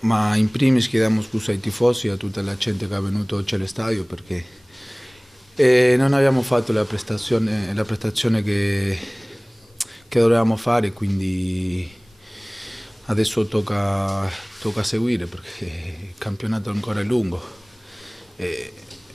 ma in primis chiediamo scusa ai tifosi e a tutta la gente che è venuto oggi all'estadio perché eh, non abbiamo fatto la prestazione, la prestazione che, che, dovevamo fare, quindi adesso tocca, tocca seguire perché il campionato ancora è lungo. Eh,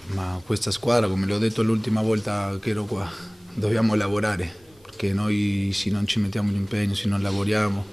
ma questa squadra, come l'ho detto l'ultima volta che ero qua, dobbiamo lavorare perché noi se non ci mettiamo l'impegno, se non lavoriamo,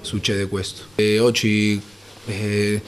succede questo. E oggi eh,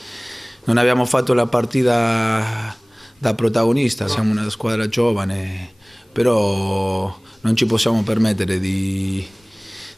non abbiamo fatto la partita da protagonista, siamo una squadra giovane, però non ci possiamo permettere di,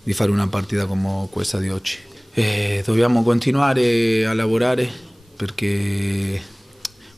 di fare una partita come questa di oggi. E dobbiamo continuare a lavorare perché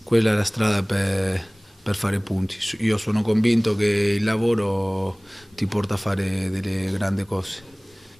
quella è la strada per, per, fare punti. Io sono convinto che il lavoro ti porta a fare delle grandi cose.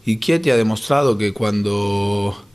Il Chieti ha dimostrato che quando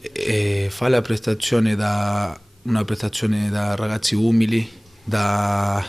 eh, fa la prestazione da, una prestazione da ragazzi umili, da,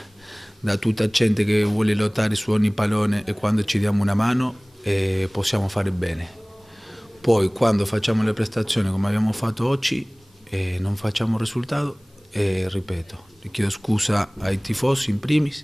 da tutta gente che vuole lottare su ogni pallone e quando ci diamo una mano possiamo fare bene. Poi quando facciamo le prestazioni come abbiamo fatto oggi e non facciamo risultato, e ripeto, chiedo scusa ai tifosi in primis,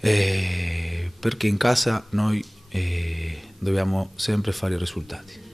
eh, perché in casa noi eh, dobbiamo sempre fare i risultati.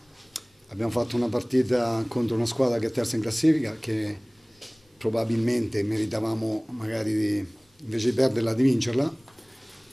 Abbiamo fatto una partita contro una squadra che è terza in classifica, che probabilmente meritavamo magari di, invece di perderla di vincerla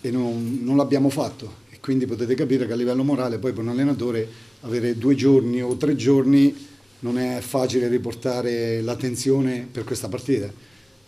e non, non l'abbiamo fatto. E quindi potete capire che a livello morale poi per un allenatore avere due giorni o tre giorni non è facile riportare l'attenzione per questa partita.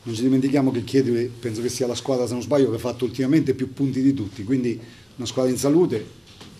Non ci dimentichiamo che Chiedi penso che sia la squadra, se non sbaglio, che ha fatto ultimamente più punti di tutti, quindi una squadra in salute,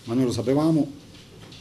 ma noi lo sapevamo.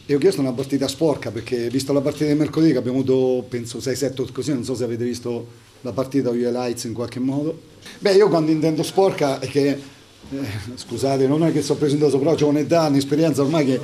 E ho chiesto una partita sporca perché visto la partita di mercoledì che abbiamo avuto penso 6-7 così, non so se avete visto la partita o Lights in qualche modo. Beh, io quando intendo sporca è che, eh, scusate, non è che sto presentato, però ho un'età, un'esperienza ormai che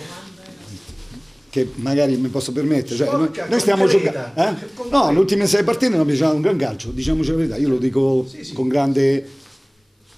che magari mi posso permettere. Cioè, noi, noi, stiamo giocando. Eh? No, le ultime sei partite non abbiamo giocato un gran calcio, diciamoci la verità, io lo dico sì, sì. con grande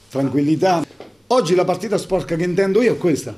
tranquillità. Oggi la partita sporca che intendo io è questa.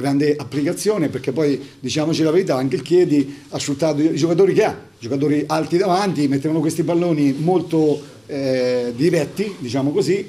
Grande applicazione perché poi diciamoci la verità, anche il Chiedi ha sfruttato i giocatori che ha, giocatori alti davanti, mettevano questi palloni molto eh, diretti, diciamo così,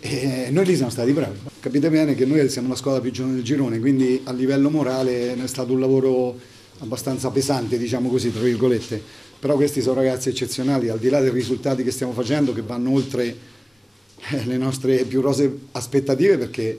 e noi lì siamo stati bravi. Capite bene che noi siamo la squadra più giovane del girone, quindi a livello morale è stato un lavoro abbastanza pesante, diciamo così, tra virgolette. Però questi sono ragazzi eccezionali, al di là dei risultati che stiamo facendo, che vanno oltre eh, le nostre più rose aspettative, perché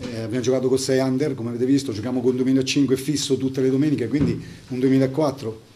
eh, abbiamo giocato con 6 under, come avete visto, giochiamo con 2005 fisso tutte le domeniche, quindi un 2004.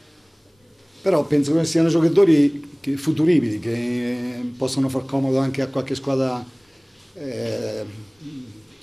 Però penso che siano giocatori futuribili, che possono far comodo anche a qualche squadra eh,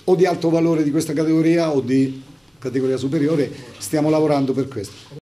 o di alto valore di questa categoria o di categoria superiore, stiamo lavorando per questo.